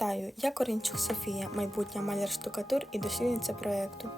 Вітаю! Я Корінчук Софія, майбутня маляр штукатур і дослідниця проєкту.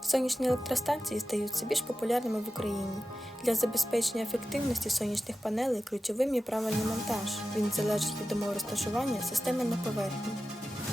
Сонячні електростанції стають більш популярними в Україні. Для забезпечення ефективності сонячних панелей ключовим є правильний монтаж. Він залежить від умов розташування системи на поверхні.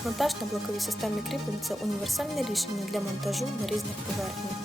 Монтаж на блоковій системі кріплень це універсальне рішення для монтажу на різних поверхнях.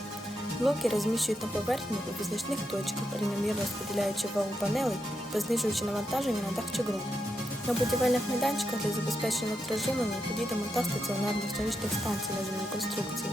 Блоки розміщують на поверхні у визначних точках, рівномірно розподіляючи вагу панелей та знижуючи навантаження на дах чи ґрунт. На будівельних майданчиках для забезпечення електроживлення підійде монтаж стаціонарних сонячних станцій на земній конструкції.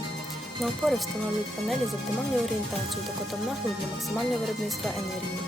На опори встановлюють панелі з оптимальною орієнтацією та котом нахилу для максимального виробництва енергії.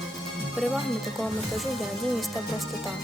Перевагами такого монтажу є надійність та простота.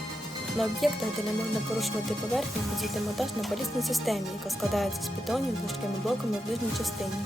На об'єктах, де не можна порушувати поверхню, підійде монтаж на балісній системі, яка складається з бетонів важкими блоками в ближній частині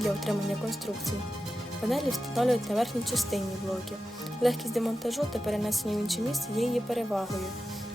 для утримання конструкції. Панелі встановлюють на верхній частині блоків. Легкість демонтажу та перенесення в інше місце є її перевагою.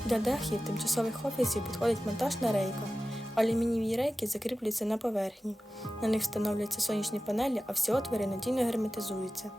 Для дахів тимчасових офісів підходить монтаж на рейках. Алюмінієві рейки закріплюються на поверхні. На них встановлюються сонячні панелі, а всі отвори надійно герметизуються.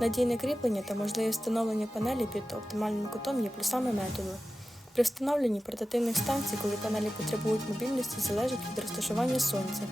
Надійне кріплення та можливість встановлення панелі під оптимальним кутом є плюсами методу. При встановленні портативних станцій, коли панелі потребують мобільності, залежить від розташування сонця.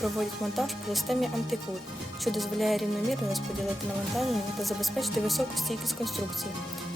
Проводять монтаж по системі антикут, що дозволяє рівномірно розподілити навантаження та забезпечити високу стійкість конструкції,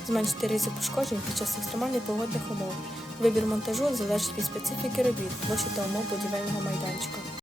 зменшити ризик пошкоджень під час екстремальних погодних умов. Вибір монтажу залежить від специфіки робіт, площі та умов будівельного майданчика.